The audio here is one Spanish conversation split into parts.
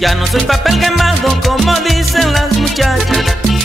Ya no soy papel quemado como dicen las muchachas.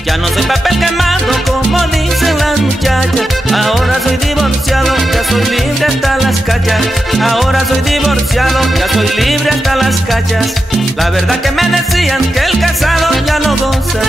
Ya no soy papel quemado como dicen las muchachas. Ahora soy divorciado, ya soy libre hasta las cachas. Ahora soy divorciado, ya soy libre hasta las cachas. La verdad que me decían que el casado ya no goza.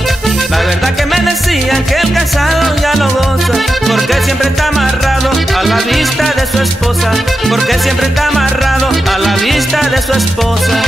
La verdad que me decían que el casado ya no goza. Porque siempre está amarrado a la vista de su esposa. Porque siempre está amarrado a la vista de su esposa.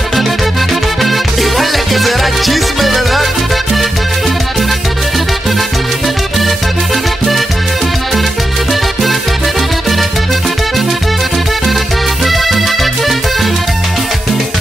Chisme, ¿verdad?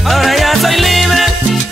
Ahora ya soy libre,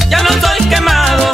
ya no estoy quemado.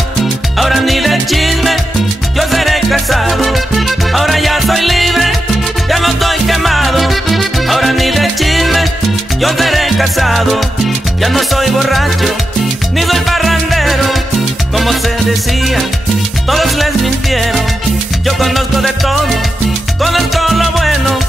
Ahora ni de chisme, yo seré casado. Ahora ya soy libre, ya no estoy quemado. Ahora ni de chisme, yo seré casado. Ya no soy borracho, ni soy parrandero. Como se decía, todos les mintieron. Yo conozco de todo, conozco lo bueno.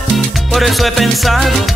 Por eso he pensado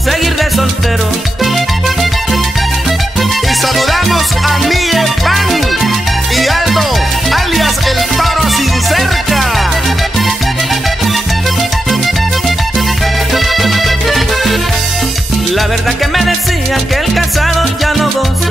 seguir de soltero. Y saludamos a Miguel Pan y Aldo, alias el toro sin cerca. La verdad que me decían que el casado ya no goza.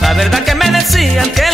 La verdad que me decían que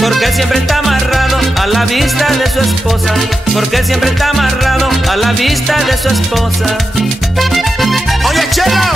Porque siempre está amarrado a la vista de su esposa. Porque siempre está amarrado a la vista de su esposa. Oye, Chelo,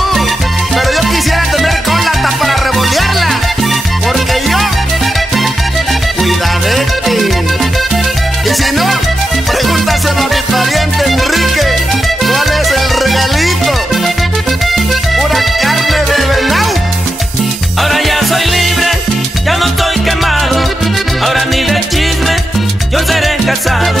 casado.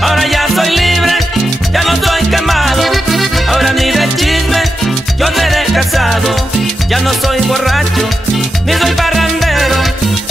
Ahora ya soy libre, ya no estoy quemado. Ahora ni de chisme, yo seré casado. Ya no soy borracho, ni soy parrandero.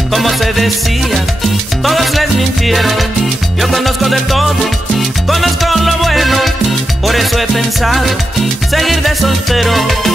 Como se decía, todos les mintieron. Yo conozco de todo, conozco lo bueno. Por eso he pensado seguir de soltero.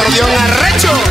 Acordeón arrecho.